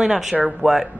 Really not sure what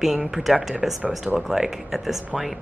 being productive is supposed to look like at this point.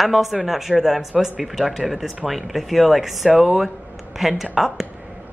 I'm also not sure that I'm supposed to be productive at this point, but I feel like so pent up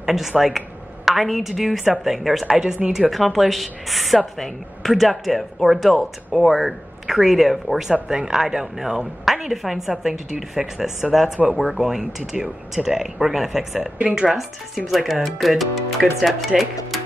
and just like I need to do something. There's I just need to accomplish something productive or adult or creative or something, I don't know. I need to find something to do to fix this, so that's what we're going to do today. We're gonna fix it. Getting dressed seems like a good good step to take.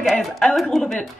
Alright guys, I look a little bit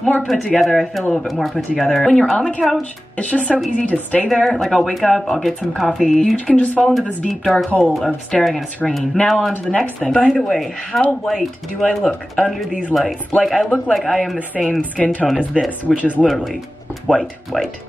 more put together. I feel a little bit more put together. When you're on the couch, it's just so easy to stay there. Like I'll wake up, I'll get some coffee. You can just fall into this deep dark hole of staring at a screen. Now on to the next thing. By the way, how white do I look under these lights? Like I look like I am the same skin tone as this, which is literally white, white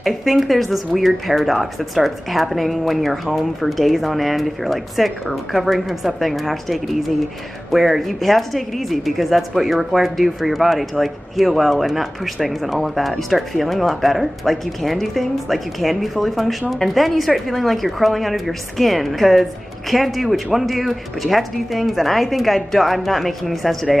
I think there's this weird paradox that starts happening when you're home for days on end, if you're like sick or recovering from something or have to take it easy, where you have to take it easy because that's what you're required to do for your body to like heal well and not push things and all of that. You start feeling a lot better, like you can do things, like you can be fully functional, and then you start feeling like you're crawling out of your skin because you can't do what you want to do, but you have to do things, and I think I do, I'm not making any sense today.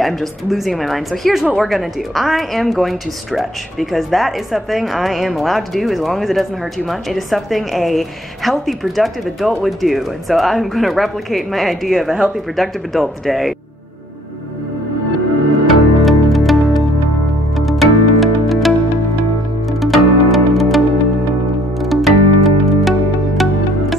I'm just losing my mind. So here's what we're gonna do. I am going to stretch because that is something I am allowed to do as long as it doesn't hurt too much. It is something a healthy, productive adult would do, and so I'm gonna replicate my idea of a healthy, productive adult today.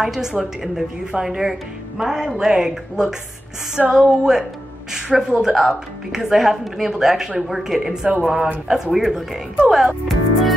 I just looked in the viewfinder. My leg looks so shriveled up because I haven't been able to actually work it in so long. That's weird looking. Oh well.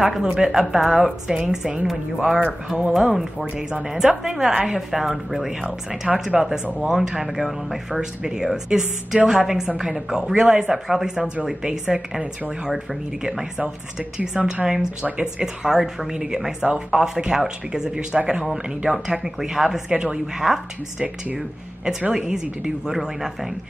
Talk a little bit about staying sane when you are home alone for days on end. Something that I have found really helps, and I talked about this a long time ago in one of my first videos, is still having some kind of goal. Realize that probably sounds really basic and it's really hard for me to get myself to stick to sometimes. It's like it's it's hard for me to get myself off the couch because if you're stuck at home and you don't technically have a schedule you have to stick to, it's really easy to do literally nothing.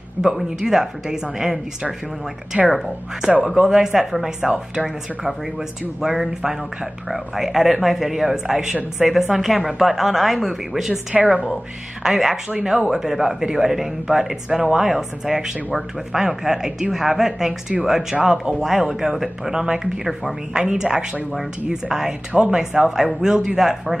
But when you do that for days on end, you start feeling like terrible. So a goal that I set for myself during this recovery was to learn Final Cut Pro. I edit my videos, I shouldn't say this on camera, but on iMovie, which is terrible. I actually know a bit about video editing, but it's been a while since I actually worked with Final Cut. I do have it thanks to a job a while ago that put it on my computer for me. I need to actually learn to use it. I told myself I will do that for an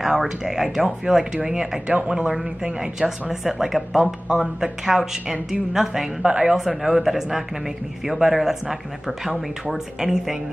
hour today. I don't feel like doing it. I don't want to learn anything. I just want to sit like a bump on the couch and do nothing Mm-hmm. but I also know that is not gonna make me feel better. That's not gonna propel me towards anything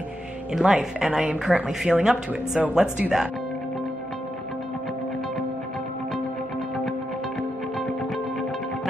in life, and I am currently feeling up to it. So let's do that.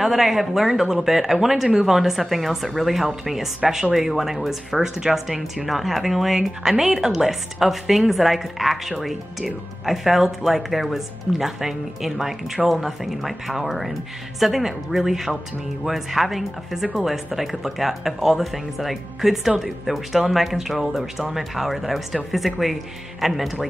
Now that I have learned a little bit, I wanted to move on to something else that really helped me, especially when I was first adjusting to not having a leg. I made a list of things that I could actually do. I felt like there was nothing in my control, nothing in my power, and something that really helped me was having a physical list that I could look at of all the things that I could still do, that were still in my control, that were still in my power, that I was still physically and mentally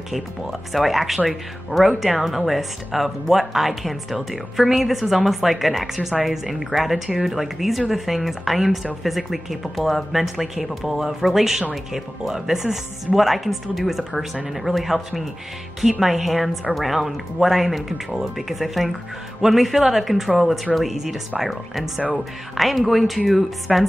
capable of. So I actually wrote down a list of what I can still do. For me, this was almost like an exercise exercise and gratitude. Like these are the things I am so physically capable of, mentally capable of, relationally capable of. This is what I can still do as a person and it really helped me keep my hands around what I am in control of because I think when we feel out of control, it's really easy to spiral. And so I am going to spend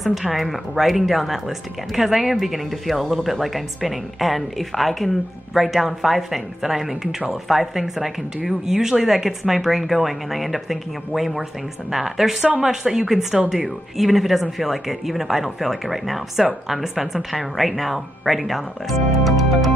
some time writing down that list again because I am beginning to feel a little bit like I'm spinning. And if I can write down five things that I am in control of, five things that I can do, usually that gets my brain going and I end up thinking of way more things than that. There's so much that you can still do, even if it doesn't feel like it, even if I don't feel like it right now. So I'm gonna spend some time right now writing down that list.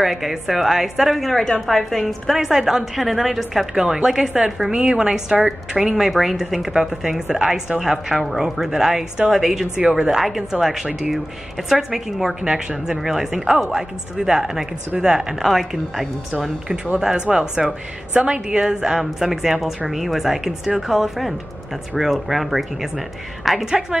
All right, guys. So I said I was gonna write down five things, but then I decided on 10 and then I just kept going. Like I said, for me, when I start training my brain to think about the things that I still have power over, that I still have agency over, that I can still actually do, it starts making more connections and realizing, oh, I can still do that and I can still do that and oh, I can, I'm still in control of that as well. So some ideas, um, some examples for me was I can still call a friend. That's real groundbreaking, isn't it? I can text my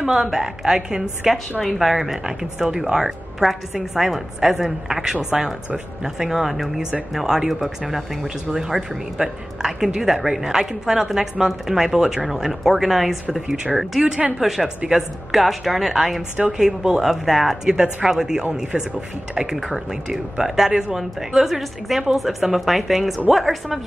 mom back. I can sketch my environment. I can still do art practicing silence, as in actual silence with nothing on, no music, no audiobooks, no nothing, which is really hard for me, but I can do that right now. I can plan out the next month in my bullet journal and organize for the future. Do 10 push-ups because gosh darn it, I am still capable of that. That's probably the only physical feat I can currently do, but that is one thing. Those are just examples of some of my things. What are some of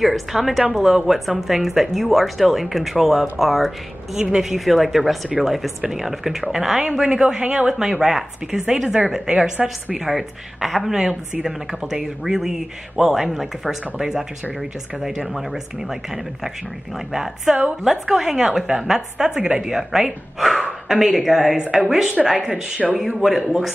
yours? Comment down below what some things that you are still in control of are, even if you feel like the rest of your life is spinning out of control. And I am going to go hang out with my rats because they deserve it. They are such sweethearts. I haven't been able to see them in a couple days really, well, I mean like the first couple days after surgery just because I didn't want to risk any like kind of infection or anything like that. So let's go hang out with them. That's, that's a good idea, right? I made it guys. I wish that I could show you what it looks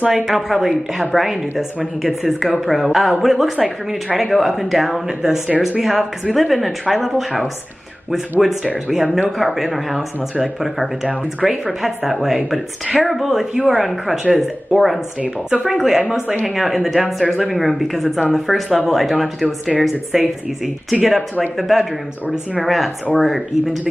like. I'll probably have Brian do this when he gets his GoPro. Uh, what it looks like for me to try to go up and down the stairs we have because we live in a tri-level house with wood stairs. We have no carpet in our house unless we like put a carpet down. It's great for pets that way, but it's terrible if you are on crutches or unstable. So frankly, I mostly hang out in the downstairs living room because it's on the first level. I don't have to deal with stairs. It's safe, it's easy. To get up to like the bedrooms or to see my rats or even to the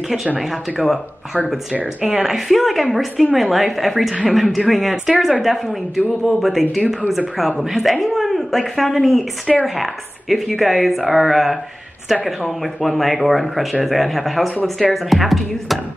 kitchen, I have to go up hardwood stairs. And I feel like I'm risking my life every time I'm doing it. Stairs are definitely doable, but they do pose a problem. Has anyone like found any stair hacks? If you guys are uh, stuck at home with one leg or on crutches and have a house full of stairs and have to use them.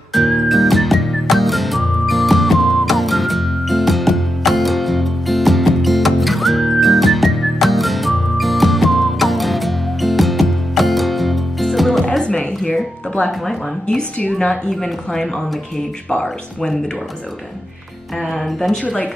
So little Esme here, the black and white one, used to not even climb on the cage bars when the door was open. And then she would like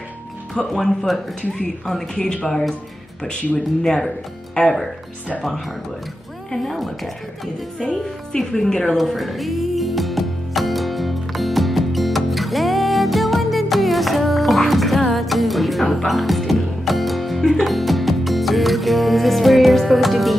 put one foot or two feet on the cage bars, but she would never, ever step on hardwood. And now look at her. Is it safe? See if we can get her a little further. Oh, well, you found the box, didn't you? Is this where you're supposed to be?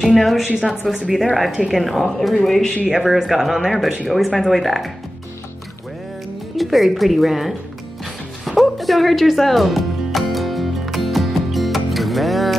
She knows she's not supposed to be there. I've taken off every way she ever has gotten on there, but she always finds a way back. You're very pretty rat. Oh, don't hurt yourself.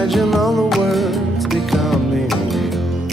Imagine all the words becoming real.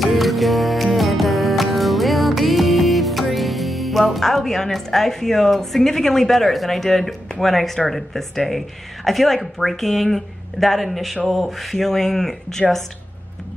Together we'll be free. Well, I'll be honest, I feel significantly better than I did when I started this day. I feel like breaking that initial feeling just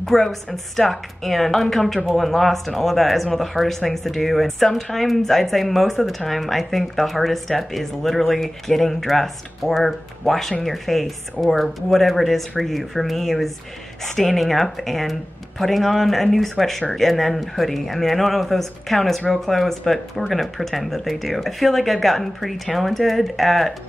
gross and stuck and uncomfortable and lost and all of that is one of the hardest things to do. And sometimes, I'd say most of the time, I think the hardest step is literally getting dressed or washing your face or whatever it is for you. For me, it was standing up and putting on a new sweatshirt and then hoodie. I mean, I don't know if those count as real clothes, but we're gonna pretend that they do. I feel like I've gotten pretty talented at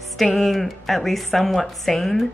staying at least somewhat sane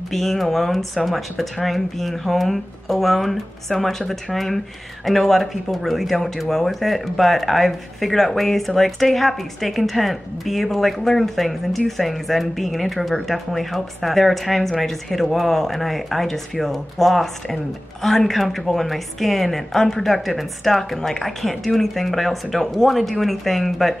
being alone so much of the time, being home alone so much of the time. I know a lot of people really don't do well with it, but I've figured out ways to like stay happy, stay content, be able to like learn things and do things and being an introvert definitely helps that. There are times when I just hit a wall and I, I just feel lost and uncomfortable in my skin and unproductive and stuck and like I can't do anything but I also don't want to do anything but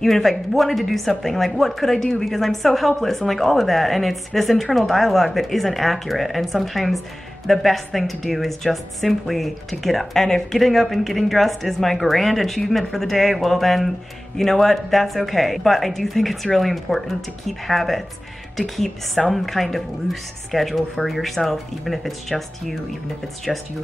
even if I wanted to do something like what could I do because I'm so helpless and like all of that and it's this internal dialogue that isn't accurate and sometimes the best thing to do is just simply to get up. And if getting up and getting dressed is my grand achievement for the day, well then, you know what, that's okay. But I do think it's really important to keep habits, to keep some kind of loose schedule for yourself, even if it's just you, even if it's just you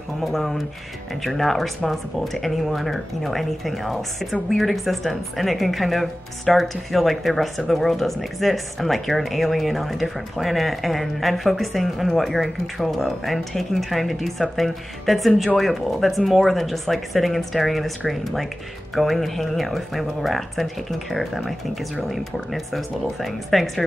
home alone and you're not responsible to anyone or, you know, anything else. It's a weird existence and it can kind of start to feel like the rest of the world doesn't exist and like you're an alien on a different planet and, and focusing on what you're in control of and taking time to do something that's enjoyable, that's more than just like sitting and staring at a screen, like going and hanging out with my little rats and taking care of them I think is really important. It's those little things. Thanks for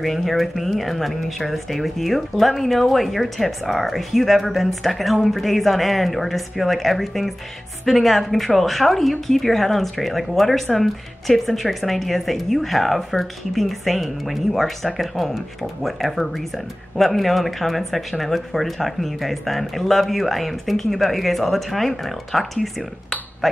being here with me and letting me share this day with you. Let me know what your tips are. If you've ever been stuck at home for days on end or just feel like everything's spinning out of control, how do you keep your head on straight? Like what are some tips and tricks and ideas that you have for keeping sane when you are stuck at home for whatever reason? Let me know in the comments section. I look forward to talking to you guys then. I love you. I am thinking about you guys all the time and I will talk to you soon. Bye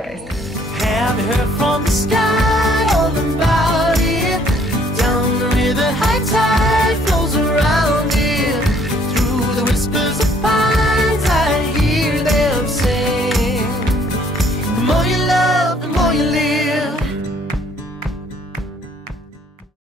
guys.